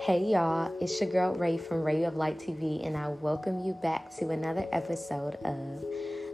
Hey y'all, it's your girl Ray from Ray of Light TV, and I welcome you back to another episode of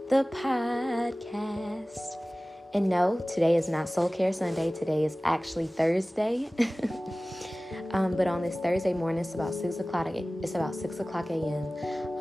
the podcast. And no, today is not Soul Care Sunday, today is actually Thursday. um, but on this Thursday morning, it's about six o'clock. It's about six o'clock a.m.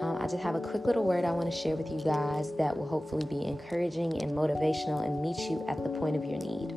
Um, I just have a quick little word I want to share with you guys that will hopefully be encouraging and motivational and meet you at the point of your need.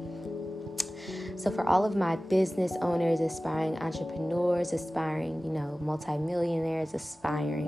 So, for all of my business owners, aspiring entrepreneurs, aspiring, you know, multimillionaires, aspiring,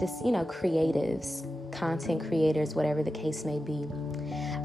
just, you know, creatives, content creators, whatever the case may be,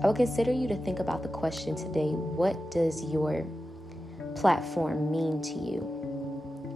I would consider you to think about the question today what does your platform mean to you?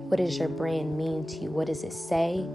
What does your brand mean to you? What does it say?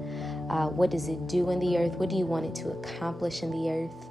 Uh, what does it do in the earth? What do you want it to accomplish in the earth?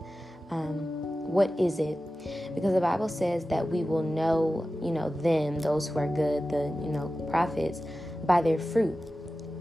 Um, what is it? Because the Bible says that we will know, you know, them, those who are good, the, you know, prophets, by their fruit.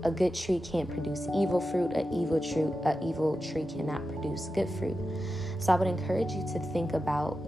A good tree can't produce evil fruit. An evil tree, a evil tree cannot produce good fruit. So I would encourage you to think about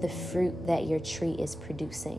the fruit that your tree is producing.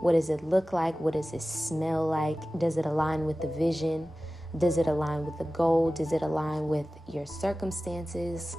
What does it look like? What does it smell like? Does it align with the vision? Does it align with the goal? Does it align with your circumstances?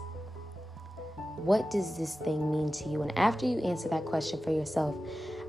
What does this thing mean to you? And after you answer that question for yourself,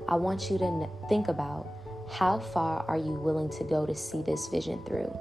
I want you to think about how far are you willing to go to see this vision through?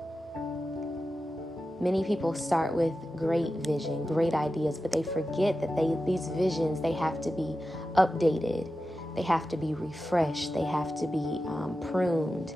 Many people start with great vision, great ideas, but they forget that they these visions they have to be updated, they have to be refreshed, they have to be um, pruned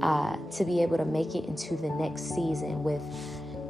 uh, to be able to make it into the next season with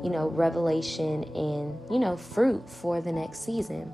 you know, revelation and, you know, fruit for the next season.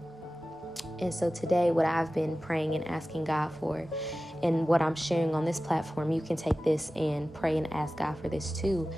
And so today, what I've been praying and asking God for, and what I'm sharing on this platform, you can take this and pray and ask God for this too,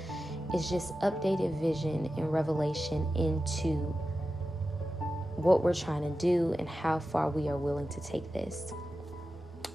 is just updated vision and revelation into what we're trying to do and how far we are willing to take this.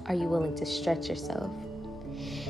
Are you willing to stretch yourself?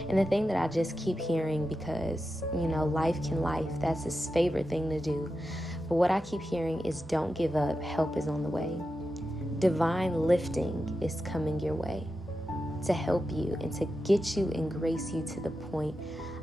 And the thing that I just keep hearing because, you know, life can life, that's his favorite thing to do. But what I keep hearing is don't give up, help is on the way. Divine lifting is coming your way to help you and to get you and grace you to the point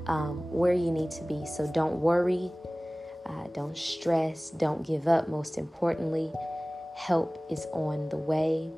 um, where you need to be. So don't worry, uh, don't stress, don't give up. Most importantly, help is on the way.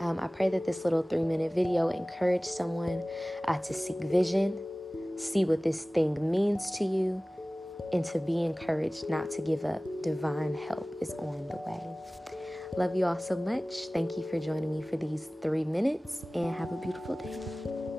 Um, I pray that this little three minute video encourage someone uh, to seek vision, see what this thing means to you, and to be encouraged not to give up. Divine help is on the way. Love you all so much. Thank you for joining me for these three minutes and have a beautiful day.